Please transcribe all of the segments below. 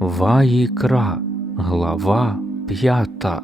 Ваїкра, глава п'ята.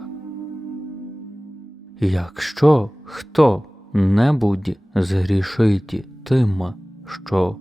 Якщо хто небудь згрішить тим, що,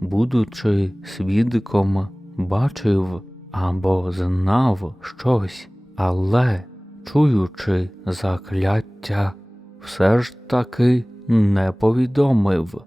будучи свідком, бачив або знав щось, але, чуючи закляття, все ж таки не повідомив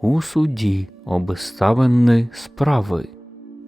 у суді обставини справи,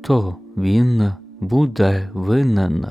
то він буде винен.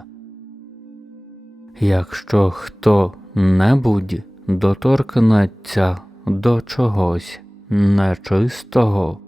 Якщо хто небудь доторкнеться до чогось нечистого,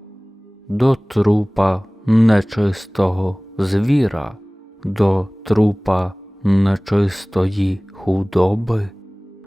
до трупа нечистого звіра, до трупа нечистої худоби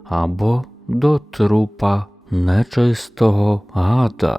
або до трупа нечистого гада,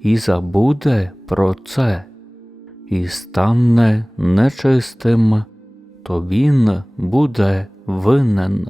і забуде про це, і стане нечистим, то він буде винен.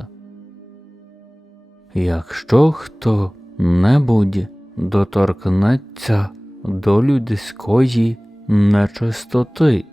Якщо хто небудь доторкнеться до людської нечистоти,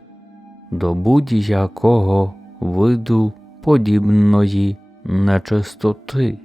до будь-якого виду подібної нечистоти,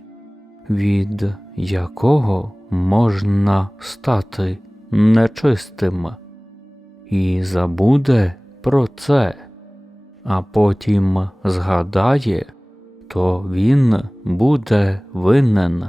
від якого можна стати нечистим, і забуде про це, а потім згадає, то він буде винен.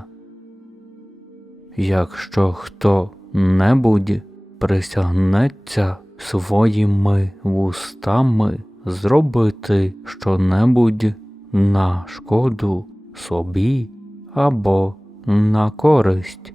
Якщо хто небудь присягнеться своїми вустами зробити щонебудь на шкоду собі або на користь,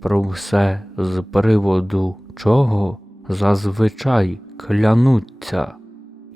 про все з приводу чого зазвичай клянуться,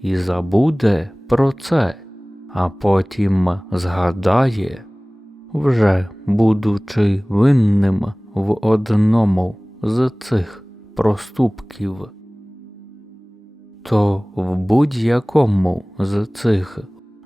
і забуде про це, а потім згадає, вже будучи винним в одному з цих проступків, то в будь-якому з цих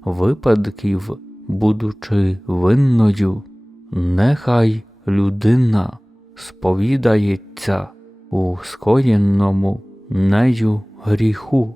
випадків, будучи винною, нехай людина сповідається у скоєнному нею гріху.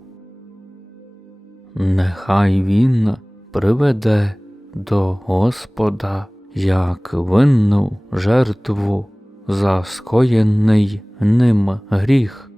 Нехай він приведе до Господа як винну жертву за скоєний ним гріх,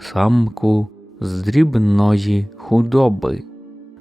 самку з дрібної худоби,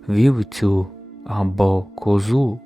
вівцю або козу,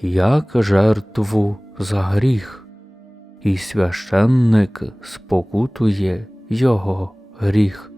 як жертву за гріх, і священник спокутує його гріх.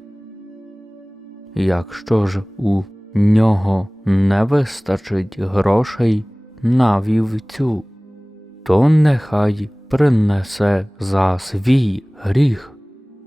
Якщо ж у нього не вистачить грошей на вівцю, то нехай принесе за свій гріх,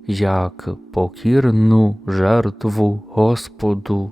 як покірну жертву Господу,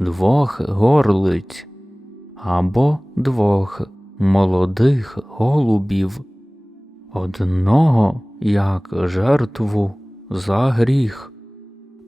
двох горлиць або двох молодих голубів, одного як жертву за гріх,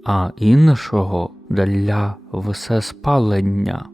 а іншого для всеспалення.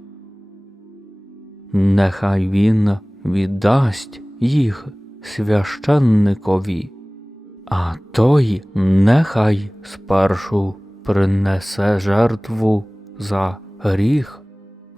Нехай він віддасть їх священникові, а той нехай спершу принесе жертву за гріх,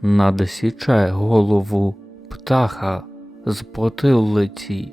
надсіче голову птаха з потилиці,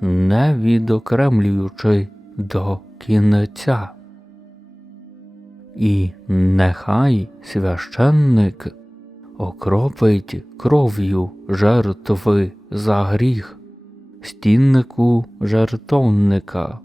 не відокремлюючи до кінця. І нехай священник окропить кров'ю жертви за гріх, стіннику жертовника,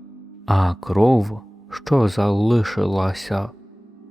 а кров, що залишилася,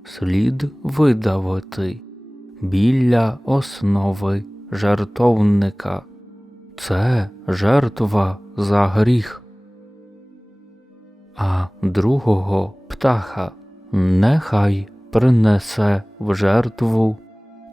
слід видавити біля основи жертовника. Це жертва за гріх. А другого птаха нехай принесе в жертву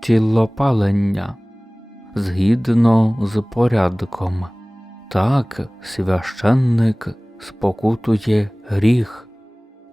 тілопалення згідно з порядком. Так священник спокутує гріх,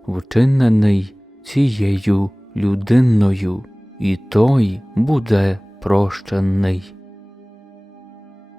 вчинений цією людиною, і той буде прощений.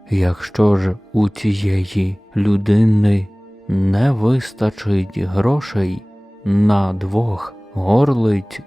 Якщо ж у цієї людини не вистачить грошей на двох горлиць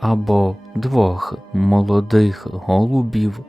або двох молодих голубів,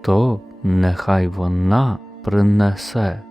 то нехай вона принесе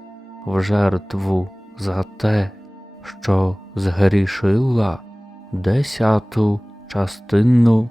в жертву за те, що згрішила десяту частину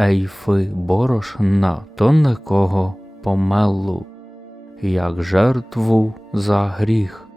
ейфи борошна тонкого помелу, як жертву за гріх.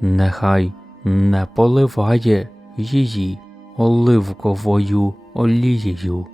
Нехай не поливає її оливковою олією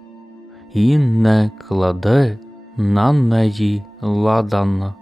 і не кладе на неї ладан,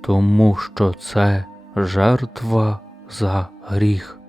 тому що це жертва за гріх.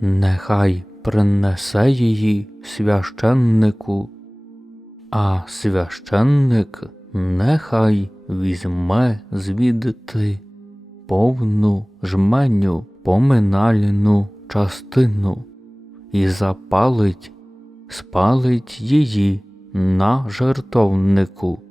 Нехай принесе її священнику, а священник нехай візьме звідти повну жменю поминальну частину і запалить, спалить її на жертовнику,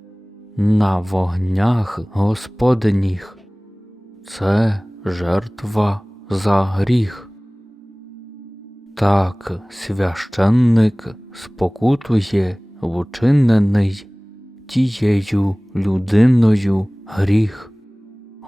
на вогнях Господніх. Це жертва за гріх. Так священник спокутує вчинений тією людиною гріх.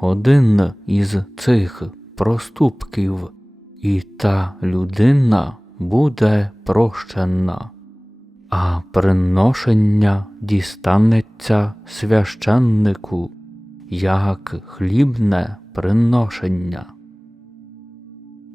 Один із цих проступків, і та людина буде прощена, а приношення дістанеться священнику, як хлібне приношення.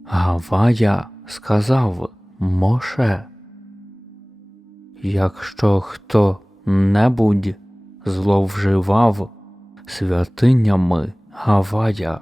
Гавая сказав Моше, якщо хто небудь зловживав святинями Гавая,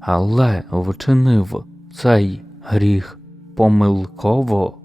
але вчинив цей гріх помилково,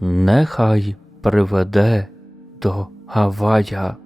нехай приведе до Гавая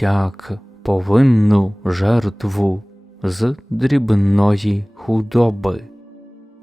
як повинну жертву з дрібної худоби,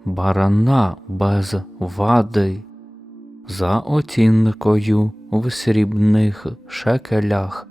барана без вади, за оцінкою в срібних шекелях,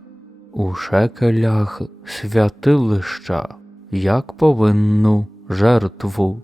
у шекелях святилища, як повинну жертву.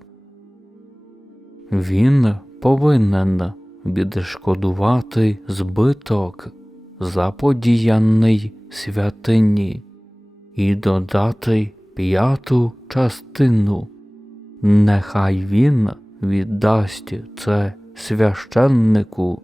Він повинен відшкодувати збиток, заподіяний святині, і додати п'яту частину. Нехай він віддасть це священнику,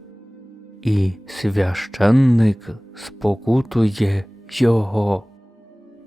і священник спокутує його,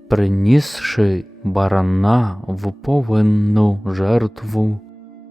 принісши барана в повинну жертву,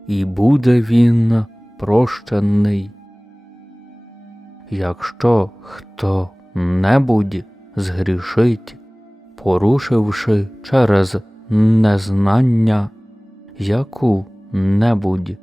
і буде він прощений. Якщо хто небудь згрішить, порушивши через незнання яку небудь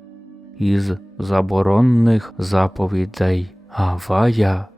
із заборонних заповідей. Гавая,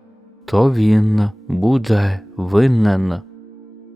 то він буде винен,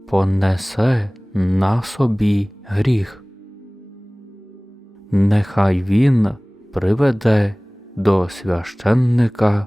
понесе на собі гріх. Нехай він приведе до священника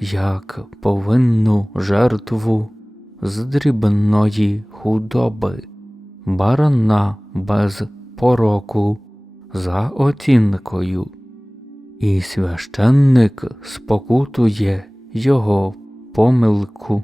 як повинну жертву з дрібної худоби, барана без пороку за оцінкою, і священник спокутує його помилку,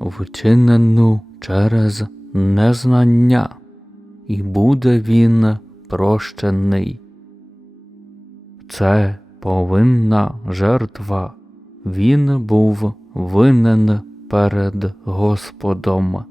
вчинену через незнання, і буде він прощений. Це повинна жертва, він був винен перед Господом.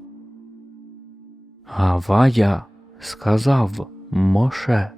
Гавая сказав Моше.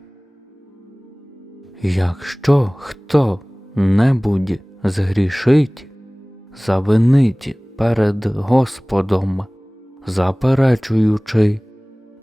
Якщо хто небудь згрішить, завинить перед Господом, заперечуючи,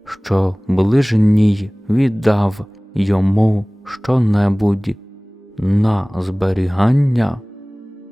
що ближній віддав йому щонебудь на зберігання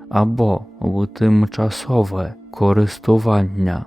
або в тимчасове користування,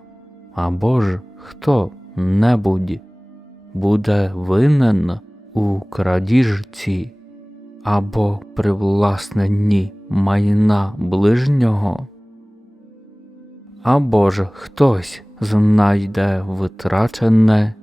або ж хто небудь буде винен у крадіжці або привласненні майна ближнього, або ж хтось знайде витрачене,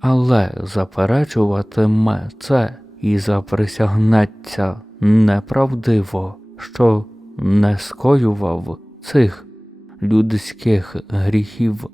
але заперечуватиме це і заприсягнеться неправдиво, що не скоював цих людських гріхів.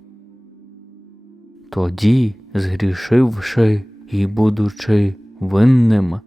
Тоді, згрішивши і будучи винним,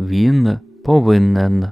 він повинен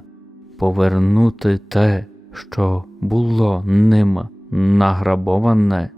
повернути те, що було ним награбоване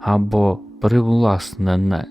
або привласнене,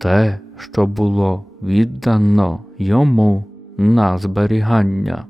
те, що було віддано йому на зберігання,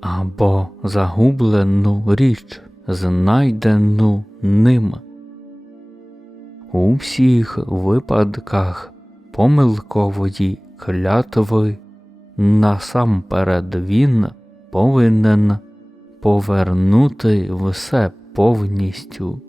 або загублену річ, знайдену ним. У всіх випадках помилкової клятви насамперед він повинен повернути все повністю,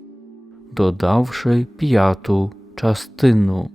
додавши п'яту частину,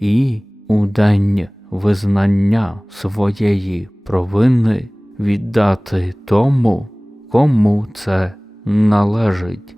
і у день визнання своєї провини віддати тому, кому це належить.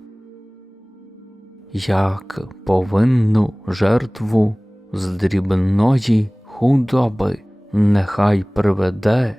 Як повинну жертву з дрібної худоби нехай приведе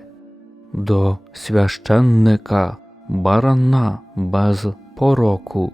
до священника барана без пороку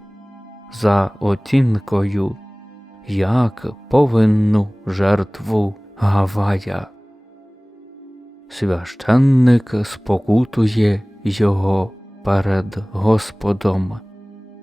за оцінкою, як повинну жертву Гавая. Священник спокутує його перед Господом,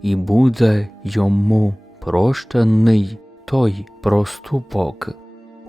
і буде йому прощений той проступок,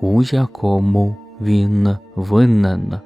у якому він винен.